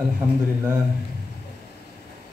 الحمد لله.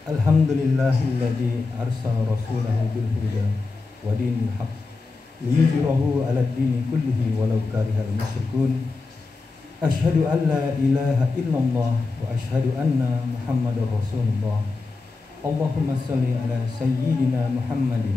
الحمد لله الذي أرسل رسوله بالهدى ودين الحق ليظهره على الدين كله ولو كره المشركون. أشهد أن لا إله إلا الله وأشهد أن محمد رسول الله. اللهم صل على سيدنا محمد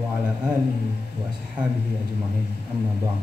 وعلى آله وأصحابه أجمعين. أما بعد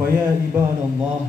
فيا عباد الله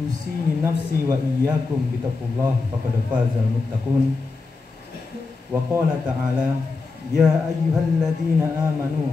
usini nafsi wa iyyakum bitaqullah faqad fazal muttaqun wa qala ta'ala ya ayyuhalladhina amanu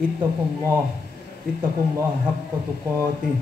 ittaqullah ittaqullah haqqa tuqatih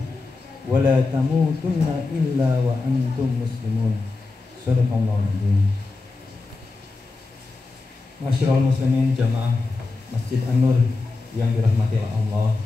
wa la tamutunna illa wa antum muslimun. Sadaqallahu alazim. Masyarul muslimin jamaah Masjid An-Nur yang dirahmati Allah.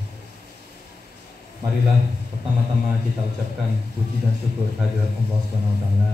Marilah pertama-tama kita ucapkan puji dan syukur kehadirat Allah Subhanahu wa taala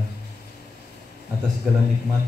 atas segala nikmat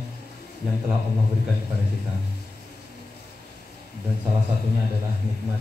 yang telah Allah berikan kepada kita. Dan salah satunya adalah nikmat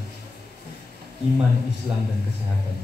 iman, Islam dan kesehatan.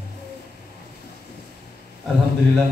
Alhamdulillah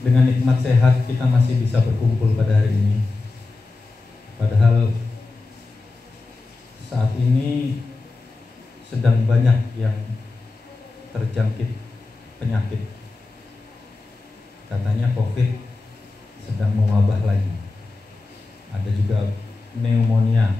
dengan nikmat sehat kita masih bisa berkumpul pada hari ini. Padahal saat ini sedang banyak yang terjangkit penyakit. Katanya COVID sedang mewabah lagi. Ada juga pneumonia.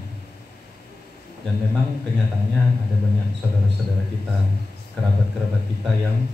Dan memang kenyataannya ada banyak saudara-saudara kita, kerabat-kerabat kita yang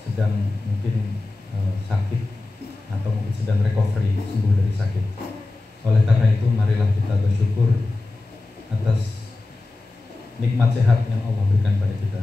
sedang mungkin uh, sakit atau mungkin sedang recovery sembuh dari sakit. Oleh karena itu marilah kita bersyukur atas nikmat sehat yang Allah berikan pada kita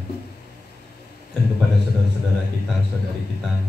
dan kepada saudara-saudara kita, saudari kita,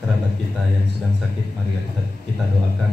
kerabat kita yang sedang sakit, mari kita, kita doakan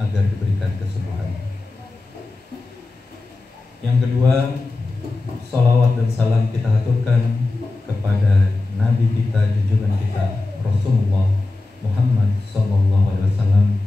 agar diberikan kesembuhan. Yang kedua, salawat dan salam kita aturkan kepada Nabi kita, junjungan kita, Rasulullah Muhammad Wasallam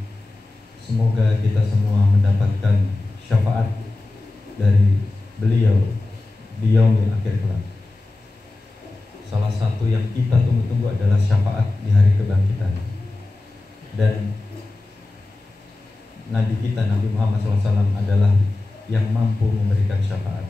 Semoga kita semua mendapatkan syafaat dari beliau di yaumil akhir kelak. Satu yang kita tunggu-tunggu adalah syafaat di hari kebangkitan. Dan Nabi kita Nabi Muhammad SAW adalah yang mampu memberikan syafaat,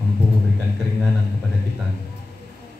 mampu memberikan keringanan kepada kita.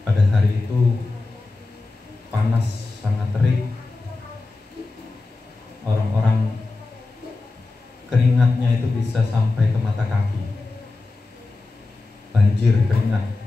Pada hari itu panas sangat terik, orang-orang keringatnya itu bisa sampai ke mata kaki banjir keringat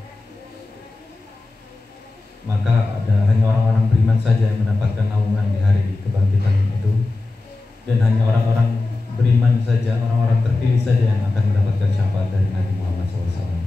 maka ada hanya orang-orang beriman saja yang mendapatkan naungan di hari kebangkitan itu dan hanya orang-orang beriman saja orang-orang terpilih saja yang akan mendapatkan syafaat dari Nabi Muhammad SAW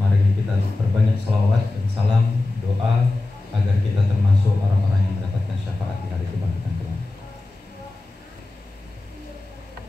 mari kita perbanyak salawat dan salam doa agar kita termasuk orang-orang yang mendapatkan syafaat di hari kebangkitan kelak.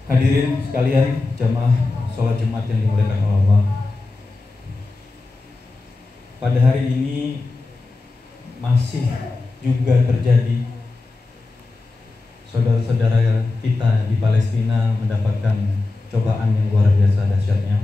Hadirin sekalian, jamaah sholat Jumat yang dimuliakan Allah. Pada hari ini masih juga terjadi. Saudara-saudara kita di Palestina mendapatkan cobaan yang luar biasa dahsyatnya.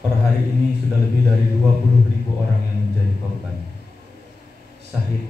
Per hari ini sudah lebih dari 20 ribu orang yang menjadi korban. Syahid.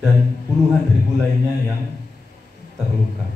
Dan puluhan ribu lainnya yang terluka.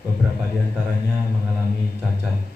Beberapa di antaranya mengalami cacat,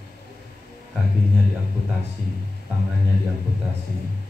kakinya diamputasi, tangannya diamputasi,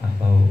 atau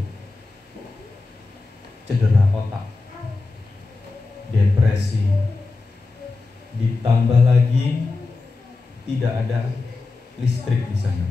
cedera otak, depresi, ditambah lagi tidak ada listrik di sana,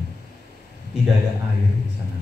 tidak ada air di sana.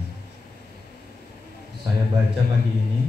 Saya baca pagi ini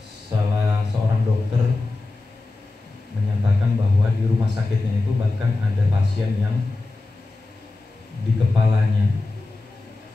salah seorang dokter menyatakan bahwa di rumah sakitnya itu bahkan ada pasien yang di kepalanya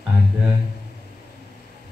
ada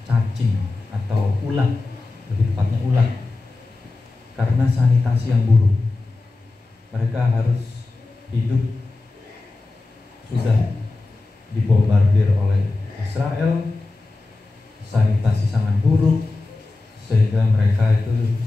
cacing atau ulat, lebih tepatnya ulat, sanitasi yang buruk. Mereka harus hidup sudah dibombardir oleh Israel, sanitasi sangat buruk, sehingga mereka itu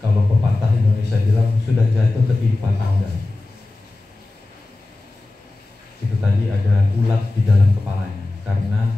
kalau pepatah Indonesia bilang sudah jatuh ke timpa tangga. Itu tadi ada ulat di dalam kepalanya karena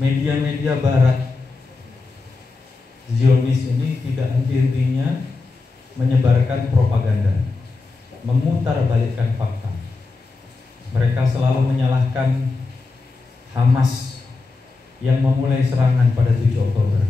media-media barat Zionis ini tidak henti-hentinya menyebarkan propaganda, memutarbalikkan fakta. Mereka selalu menyalahkan Hamas yang memulai serangan pada 7 Oktober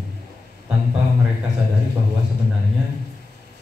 tanpa mereka sadari bahwa sebenarnya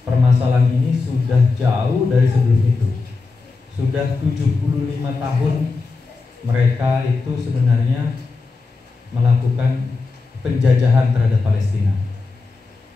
permasalahan ini sudah jauh dari sebelum itu. Sudah 75 tahun mereka itu sebenarnya melakukan penjajahan terhadap Palestina.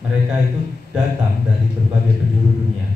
Mereka itu datang dari berbagai penjuru dunia.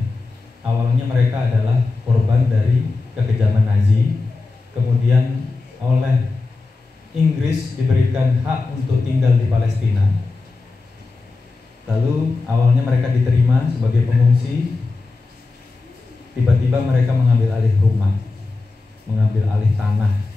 Awalnya mereka adalah korban dari kekejaman Nazi, kemudian oleh Inggris diberikan hak untuk tinggal di Palestina. Lalu awalnya mereka diterima sebagai pengungsi, tiba-tiba mereka mengambil alih rumah, mengambil alih tanah,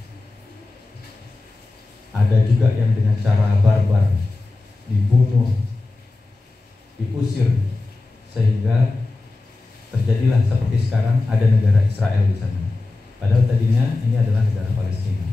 ada juga yang dengan cara barbar dibunuh, diusir sehingga terjadilah seperti sekarang ada negara Israel di sana. Padahal tadinya ini adalah negara Palestina.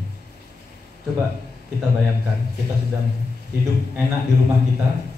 Coba kita bayangkan, kita sedang hidup enak di rumah kita,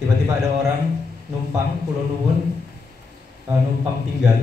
tiba-tiba ada orang numpang pulau nuwun uh, numpang tinggal.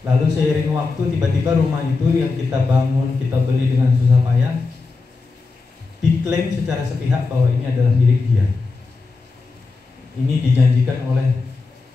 Lalu seiring waktu tiba-tiba rumah itu yang kita bangun, kita beli dengan susah payah diklaim secara sepihak bahwa ini adalah milik dia. Ini dijanjikan oleh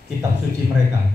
kitab suci mereka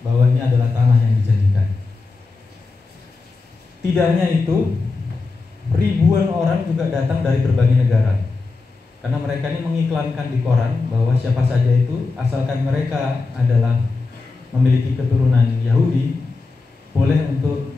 bahwa ini adalah tanah yang dijanjikan. Tidak hanya itu, ribuan orang juga datang dari berbagai negara. Karena mereka ini mengiklankan di koran bahwa siapa saja itu asalkan mereka adalah memiliki keturunan Yahudi boleh untuk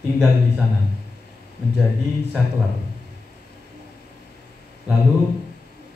tinggal di sana menjadi settler Lalu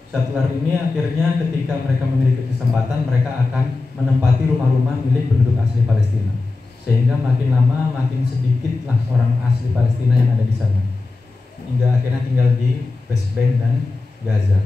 setelah ini akhirnya ketika mereka memiliki kesempatan mereka akan menempati rumah-rumah milik penduduk asli Palestina. Sehingga makin lama makin sedikitlah orang asli Palestina yang ada di sana. Hingga akhirnya tinggal di West Bank dan Gaza.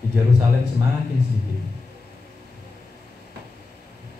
Di Jerusalem semakin sedikit.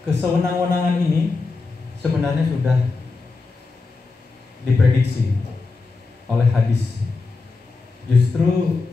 Kesewenang-wenangan ini sebenarnya sudah diprediksi oleh hadis. Justru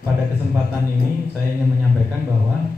pada kesempatan ini saya ingin menyampaikan bahwa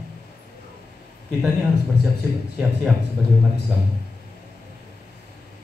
kita ini harus bersiap-siap sebagai umat Islam.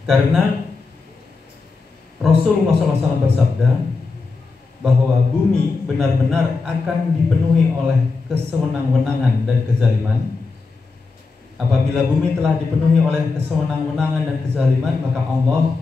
Karena Rasulullah SAW bersabda bahwa bumi benar-benar akan dipenuhi oleh kesewenang-wenangan dan kezaliman. Apabila bumi telah dipenuhi oleh kesewenang-wenangan dan kezaliman, maka Allah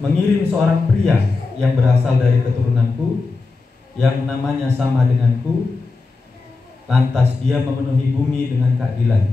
mengirim seorang pria yang berasal dari keturunanku yang namanya sama denganku lantas dia memenuhi bumi dengan keadilan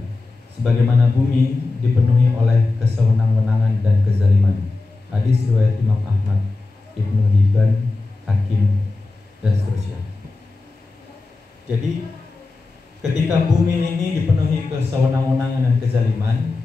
sebagaimana bumi dipenuhi oleh kesewenang-wenangan dan kezaliman. Hadis riwayat Imam Ahmad Ibnu Hibban Hakim dan seterusnya. Jadi ketika bumi ini dipenuhi kesewenang-wenangan dan kezaliman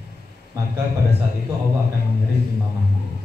maka pada saat itu Allah akan mengirim Imam Ahmad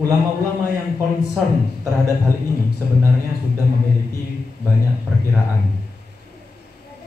ulama-ulama yang concern terhadap hal ini sebenarnya sudah memiliki banyak perkiraan.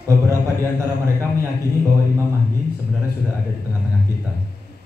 Beberapa di antara mereka meyakini bahwa Imam Mahdi sebenarnya sudah ada di tengah-tengah kita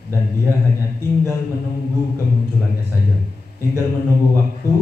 dan dia hanya tinggal menunggu kemunculannya saja. Tinggal menunggu waktu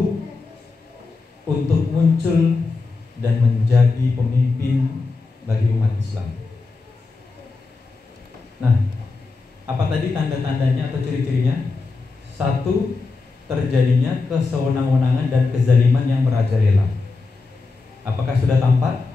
untuk muncul dan menjadi pemimpin bagi umat Islam. Nah, apa tadi tanda-tandanya atau ciri-cirinya? Satu, terjadinya kesewenang-wenangan dan kezaliman yang merajalela. Apakah sudah tampak?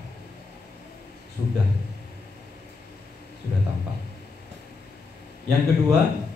Sudah. Sudah tampak. Yang kedua,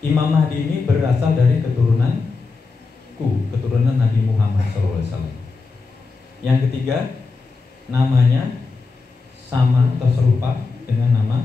Imam Mahdi ini berasal dari keturunan ku, keturunan Nabi Muhammad SAW. Yang ketiga, namanya sama atau serupa dengan nama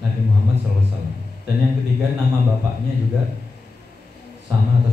Nabi Muhammad SAW. Dan yang ketiga, nama bapaknya juga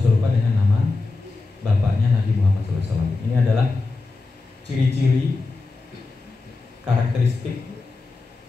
serupa dengan nama bapaknya Nabi Muhammad SAW. Ini adalah ciri-ciri karakteristik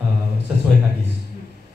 uh, sesuai hadis.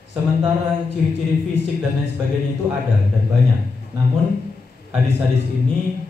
Sementara ciri-ciri fisik dan lain sebagainya itu ada dan banyak. Namun hadis-hadis ini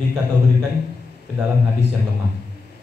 dikategorikan ke dalam hadis yang lemah.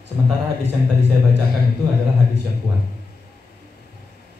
Sementara hadis yang tadi saya bacakan itu adalah hadis yang kuat.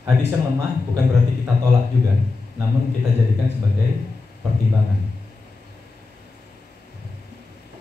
Hadis yang lemah bukan berarti kita tolak juga, namun kita jadikan sebagai pertimbangan.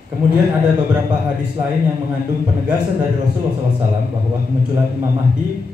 Kemudian ada beberapa hadis lain yang mengandung penegasan dari Rasulullah SAW bahwa kemunculan Imam Mahdi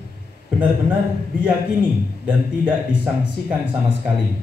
benar-benar diyakini dan tidak disangsikan sama sekali.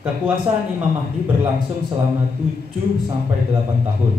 Kekuasaan Imam Mahdi berlangsung selama 7 sampai 8 tahun.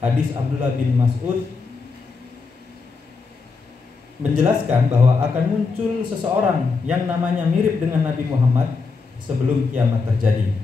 Hadis Abdullah bin Mas'ud menjelaskan bahwa akan muncul seseorang yang namanya mirip dengan Nabi Muhammad sebelum kiamat terjadi.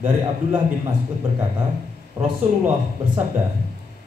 Dari Abdullah bin Mas'ud berkata, Rasulullah bersabda,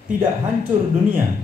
tidak hancur dunia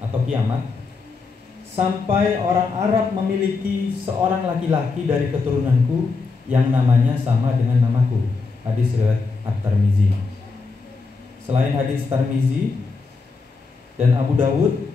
atau kiamat sampai orang Arab memiliki seorang laki-laki dari keturunanku yang namanya sama dengan namaku. Hadis riwayat At-Tirmizi. Selain hadis Tirmizi dan Abu Dawud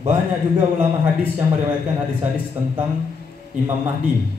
banyak juga ulama hadis yang meriwayatkan hadis-hadis tentang Imam Mahdi.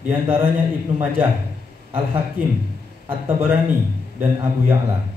Di antaranya Ibnu Majah, Al-Hakim, At-Tabarani, dan Abu Ya'la.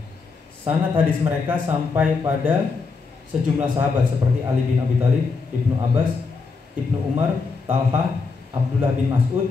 Sanad hadis mereka sampai pada sejumlah sahabat seperti Ali bin Abi Thalib, Ibnu Abbas, Ibnu Umar, Talha, Abdullah bin Mas'ud,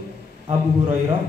Abu Hurairah,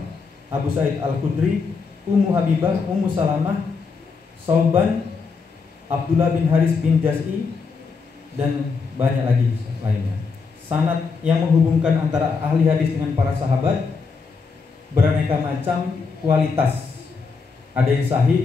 Abu Said Al-Khudri, Ummu Habibah, Ummu Salamah, Sauban, Abdullah bin Haris bin Jaz'i, dan banyak lagi lainnya. Sanat yang menghubungkan antara ahli hadis dengan para sahabat beraneka macam kualitas. Ada yang sahih,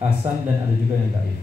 hasan dan ada juga yang gaib.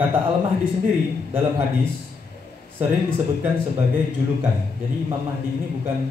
Kata Al-Mahdi sendiri dalam hadis sering disebutkan sebagai julukan. Jadi Imam Mahdi ini bukan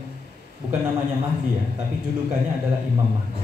bukan namanya Mahdi ya, tapi julukannya adalah Imam Mahdi.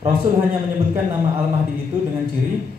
Rasul hanya menyebutkan nama Al-Mahdi itu dengan ciri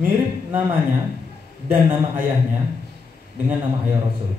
mirip namanya dan nama ayahnya dengan nama ayah Rasul.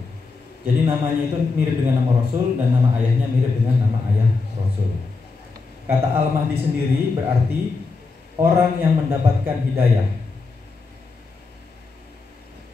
Jadi namanya itu mirip dengan nama Rasul dan nama ayahnya mirip dengan nama ayah Rasul. Kata Al-Mahdi sendiri berarti orang yang mendapatkan hidayah.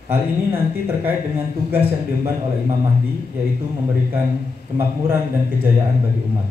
Hal ini nanti terkait dengan tugas yang diemban oleh Imam Mahdi yaitu memberikan kemakmuran dan kejayaan bagi umat.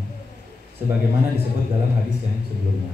Sebagaimana disebut dalam hadis yang sebelumnya.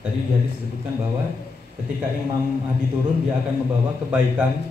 Tadi di hadis disebutkan bahwa ketika Imam Mahdi turun dia akan membawa kebaikan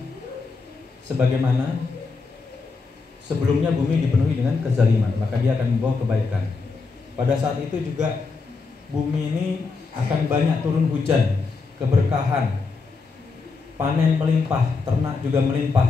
sebagaimana sebelumnya bumi dipenuhi dengan kezaliman maka dia akan membawa kebaikan pada saat itu juga bumi ini akan banyak turun hujan keberkahan panen melimpah ternak juga melimpah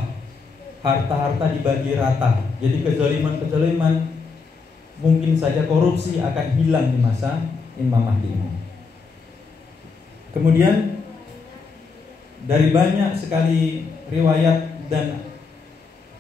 harta-harta dibagi rata. Jadi kezaliman-kezaliman mungkin saja korupsi akan hilang di masa Imam Mahdi. Ini kemudian dari banyak sekali riwayat dan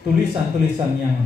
tulisan-tulisan yang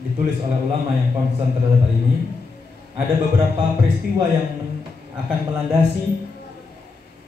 ditulis oleh ulama yang konsen terhadap hal ini ada beberapa peristiwa yang akan melandasi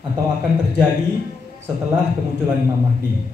atau akan terjadi setelah kemunculan Imam Mahdi.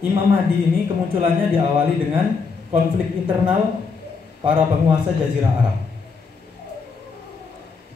Imam Mahdi ini kemunculannya diawali dengan konflik internal para penguasa Jazirah Arab.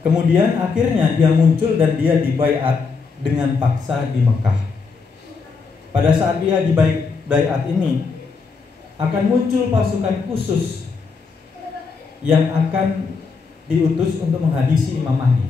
Kemudian akhirnya dia muncul dan dia dibaiat dengan paksa di Mekah. Pada saat dia di bayat ini akan muncul pasukan khusus yang akan diutus untuk menghadisi Imam Mahdi.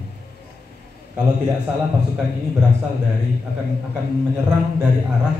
Kalau tidak salah pasukan ini berasal dari akan akan menyerang dari arah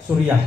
Suriah.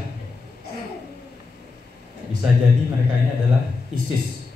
Bisa jadi mereka ini adalah ISIS.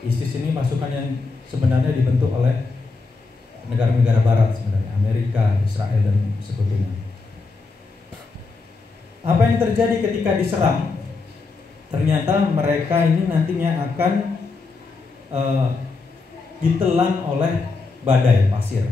ISIS ini pasukan yang sebenarnya dibentuk oleh negara-negara barat sebenarnya, Amerika, Israel dan sekutunya. Apa yang terjadi ketika diserang? Ternyata mereka ini nantinya akan uh, ditelan oleh badai pasir.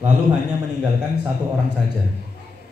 Lalu hanya meninggalkan satu orang saja.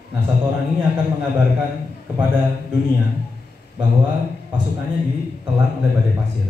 Nah, satu orang ini akan mengabarkan kepada dunia bahwa pasukannya ditelan oleh badai pasir.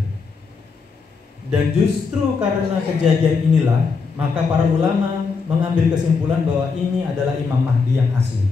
Dan justru karena kejadian inilah maka para ulama mengambil kesimpulan bahwa ini adalah Imam Mahdi yang asli.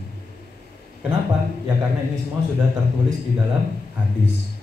Kenapa? Ya karena ini semua sudah tertulis di dalam hadis.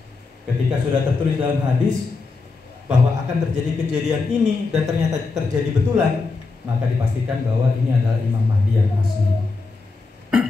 Ketika sudah tertulis dalam hadis bahwa akan terjadi kejadian ini dan ternyata terjadi betulan, maka dipastikan bahwa ini adalah Imam Mahdi yang asli.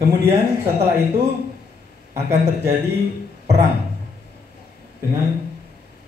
Kemudian setelah itu akan terjadi perang dengan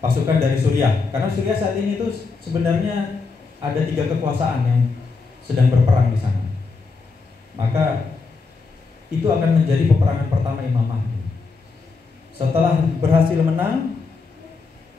pasukan dari Suriah. Karena Suriah saat ini itu sebenarnya ada tiga kekuasaan yang sedang berperang di sana. Maka itu akan menjadi peperangan pertama Imam Mahdi. Setelah berhasil menang,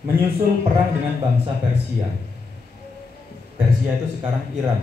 menyusul perang dengan bangsa Persia. Persia itu sekarang Iran.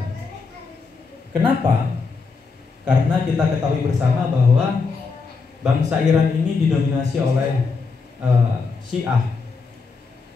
Kenapa? Karena kita ketahui bersama bahwa bangsa Iran ini didominasi oleh uh, Syiah.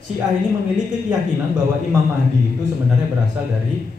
Syiah ini memiliki keyakinan bahwa Imam Mahdi itu sebenarnya berasal dari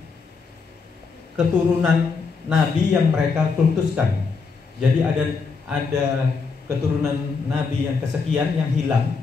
keturunan nabi yang mereka kultuskan. Jadi ada ada keturunan nabi yang kesekian yang hilang.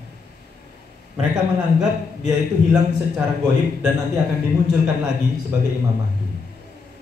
Mereka menganggap dia itu hilang secara goib dan nanti akan dimunculkan lagi sebagai Imam Mahdi.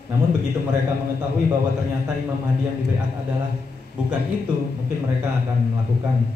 Namun begitu mereka mengetahui bahwa ternyata Imam Mahdi yang dibeat adalah bukan itu, mungkin mereka akan melakukan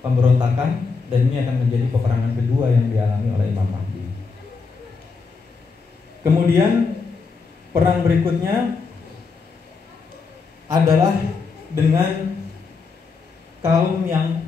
pemberontakan dan ini akan menjadi peperangan kedua yang dialami oleh Imam Mahdi. Kemudian perang berikutnya adalah dengan kaum yang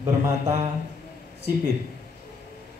bermata sipit.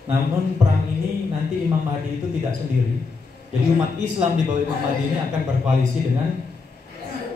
Namun perang ini nanti Imam Mahdi itu tidak sendiri. Jadi umat Islam di bawah Imam Mahdi ini akan berkoalisi dengan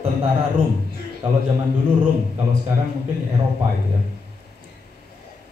tentara Rum. Kalau zaman dulu Rum, kalau sekarang mungkin Eropa itu ya.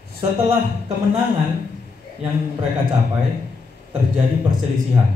Setelah kemenangan yang mereka capai, terjadi perselisihan.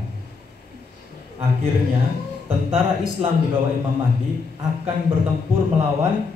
Akhirnya tentara Islam di bawah Imam Mahdi akan bertempur melawan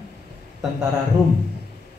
tentara Rum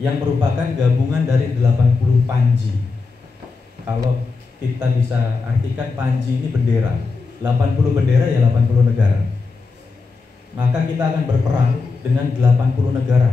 yang merupakan gabungan dari 80 panji. Kalau kita bisa artikan panji ini bendera. 80 bendera ya 80 negara. Maka kita akan berperang dengan 80 negara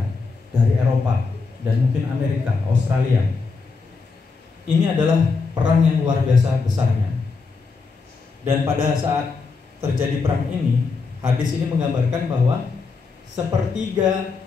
dari Eropa dan mungkin Amerika, Australia. Ini adalah perang yang luar biasa besarnya. Dan pada saat terjadi perang ini, hadis ini menggambarkan bahwa sepertiga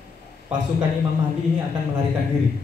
pasukan Imam Mahdi ini akan melarikan diri.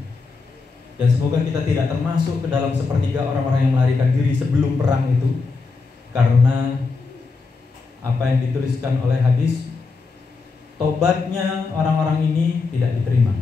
Dan semoga kita tidak termasuk ke dalam sepertiga orang-orang yang melarikan diri sebelum perang itu. Karena apa yang dituliskan oleh hadis, tobatnya orang-orang ini tidak diterima.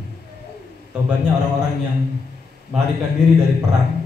Tobatnya orang-orang yang melarikan diri dari perang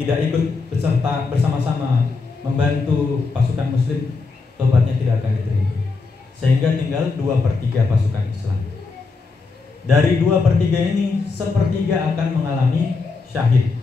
tidak ikut beserta bersama-sama membantu pasukan muslim tobatnya tidak akan diterima sehingga tinggal dua per tiga pasukan Islam dari dua per tiga ini sepertiga akan mengalami syahid.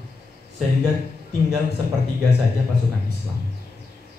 Sehingga tinggal sepertiga saja pasukan Islam.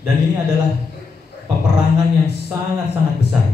Dan ini adalah peperangan yang sangat-sangat besar.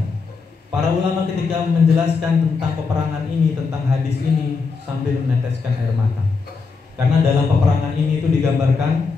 Para ulama ketika menjelaskan tentang peperangan ini tentang hadis ini sambil meneteskan air mata. Karena dalam peperangan ini itu digambarkan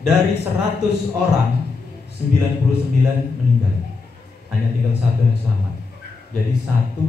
dari 100 orang 99 meninggal. Hanya tinggal satu yang selamat. Jadi satu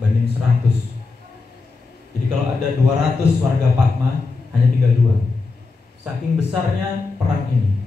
banding 100 jadi kalau ada 200 warga Patma hanya tinggal dua. Saking besarnya perang ini.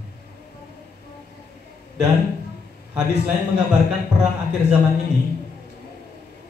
Dan hadis lain menggambarkan perang akhir zaman ini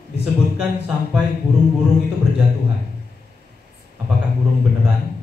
disebutkan sampai burung-burung itu berjatuhan. Apakah burung beneran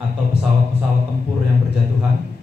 atau pesawat-pesawat tempur yang berjatuhan.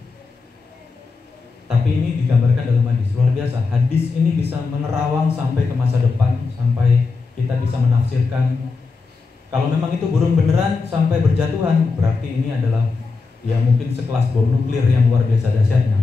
Tapi ini digambarkan dalam hadis. Luar biasa. Hadis ini bisa menerawang sampai ke masa depan, sampai kita bisa menafsirkan. Kalau memang itu burung beneran sampai berjatuhan, berarti ini adalah ya mungkin sekelas bom nuklir yang luar biasa dahsyatnya.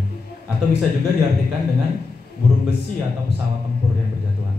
Atau bisa juga diartikan dengan burung besi atau pesawat tempur yang berjatuhan.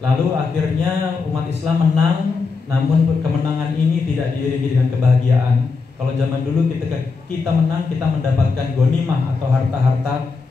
Lalu akhirnya umat Islam menang namun kemenangan ini tidak diiringi dengan kebahagiaan. Kalau zaman dulu ketika kita menang, kita mendapatkan gonimah atau harta-harta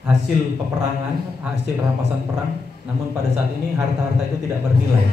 hasil peperangan, hasil rampasan perang. Namun pada saat ini harta-harta itu tidak bernilai.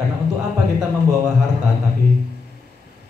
Karena untuk apa kita membawa harta tapi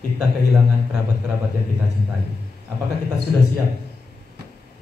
kita kehilangan kerabat-kerabat yang kita cintai? Apakah kita sudah siap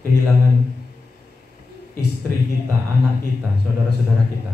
kehilangan istri kita, anak kita, saudara-saudara kita?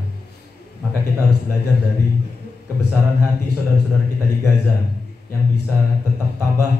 Maka kita harus belajar dari kebesaran hati saudara-saudara kita di Gaza yang bisa tetap tabah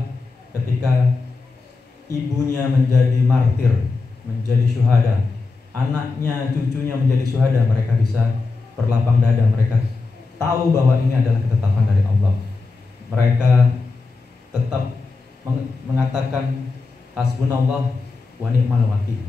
ketika ibunya menjadi martir, menjadi syuhada, anaknya, cucunya menjadi syuhada, mereka bisa berlapang dada, mereka tahu bahwa ini adalah ketetapan dari Allah. Mereka tetap mengatakan hasbunallah wa ni'mal wakil.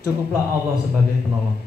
Cukuplah Allah sebagai penolong.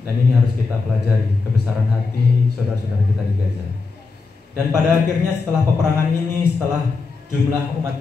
Dan ini harus kita pelajari kebesaran hati saudara-saudara kita di Gaza. Dan pada akhirnya setelah peperangan ini, setelah jumlah umat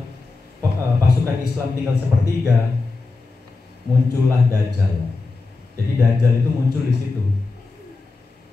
pasukan Islam tinggal sepertiga, muncullah Dajjal. Jadi Dajjal itu muncul di situ.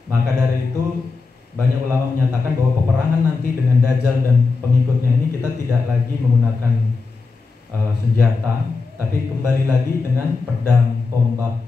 Maka dari itu banyak ulama menyatakan bahwa peperangan nanti dengan Dajjal dan pengikutnya ini kita tidak lagi menggunakan uh, senjata, tapi kembali lagi dengan pedang, tombak,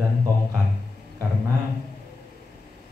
dan tongkat. Karena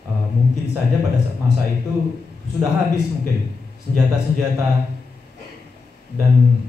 uh, mungkin saja pada masa itu sudah habis mungkin senjata-senjata dan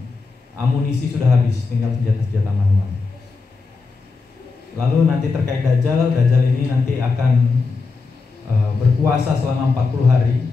amunisi sudah habis, tinggal senjata-senjata manual. Lalu nanti terkait Dajjal, Dajjal ini nanti akan Eh, berpuasa selama 40 hari.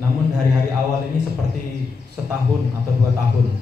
Namun hari-hari awal ini seperti setahun atau dua tahun.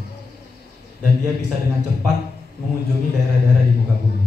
Dan dia bisa dengan cepat mengunjungi daerah-daerah di muka bumi.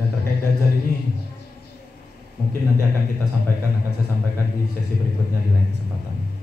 Dan terkait Dajjal ini mungkin nanti akan kita sampaikan akan saya sampaikan di sesi berikutnya di lain kesempatan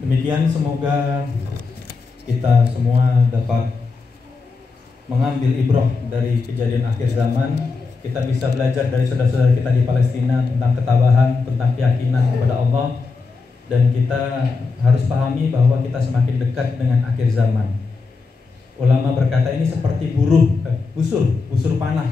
demikian semoga kita semua dapat mengambil ibroh dari kejadian akhir zaman. Kita bisa belajar dari saudara-saudara kita di Palestina tentang ketabahan, tentang keyakinan kepada Allah. Dan kita harus pahami bahwa kita semakin dekat dengan akhir zaman. Ulama berkata ini seperti buruh, eh, busur, busur panah.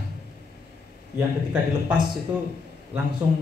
Yang ketika dilepas itu langsung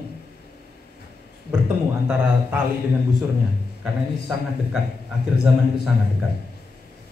bertemu antara tali dengan busurnya karena ini sangat dekat, akhir zaman itu sangat dekat.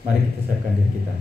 Mari kita siapkan diri kita.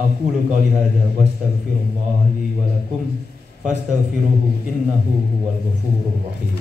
Aqulu qawli hadza wa astaghfirullah li wa lakum fastaghfiruhu innahu huwal ghafurur rahim.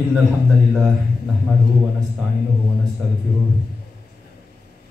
Innal hamdalillah nahmaduhu wa nasta'inuhu wa nastaghfiruh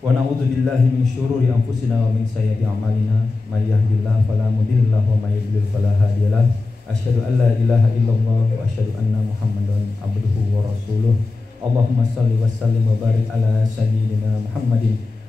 ونعوذ بالله من شرور أنفسنا ومن سيئات أعمالنا من يهد الله فلا مضل له ومن يضلل فلا هادي له أشهد أن لا إله إلا الله وأشهد أن محمدا عبده ورسوله اللهم صل وسلم وبارك على سيدنا محمد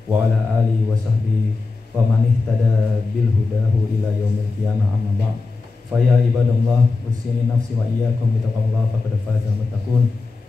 وعلى آله وصحبه ومن اهتدى بالهداه إلى يوم القيامة أما بعد فيا عباد الله أوصيني نفسي وإياكم بتقوى الله فقد فاز المتقون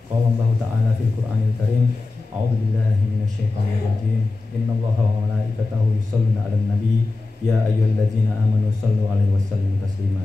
قال الله تعالى في القرآن الكريم أعوذ بالله من الشيطان الرجيم. إن الله وملائكته يصلون على النبي. يا أيها الذين آمنوا صلوا عليه وسلموا تسليما.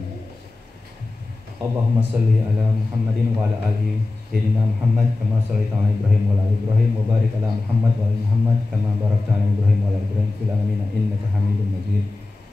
اللهم صل على محمد وعلى آل سيدنا محمد كما صليت على إبراهيم وعلى آل إبراهيم وبارك على محمد وعلى محمد كما باركت على إبراهيم وعلى إبراهيم في العالمين إنك حميد مجيد.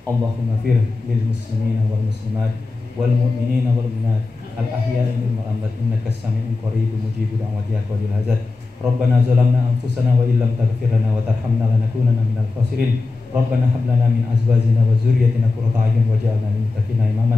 اللهم اغفر للمسلمين والمسلمات والمؤمنين والمؤمنات الأحياء منهم والأموات إنك السميع قريب مجيب دعوات يا قاضي الحاجات ربنا ظلمنا أنفسنا وإن لم تغفر لنا وترحمنا لنكونن من الخاسرين ربنا هب لنا من أزواجنا وذريتنا قرة أعين واجعلنا للمتقين إماما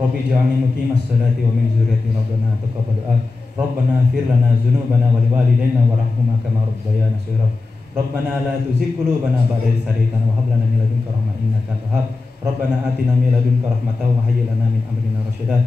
ربي اجعلني مقيم الصلاة ومن ذريتي ربنا تقبل دعاء ربنا اغفر لنا ذنوبنا ولوالدينا وارحمهما كما ربيانا صغيرا ربنا لا تزغ قلوبنا بعد إذ هديتنا وهب لنا من لدنك رحمة إنك أنت الوهاب ربنا آتنا من لدنك رحمة وهيئ لنا من أمرنا رشدا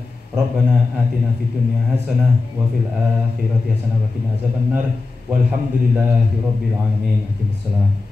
ربنا آتنا في الدنيا حسنة وفي الآخرة حسنة وقنا عذاب النار والحمد لله رب العالمين. أتم السلام